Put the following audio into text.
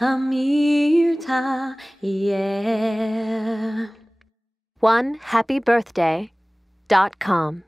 Mirta, yeah. One happy birthday dot com.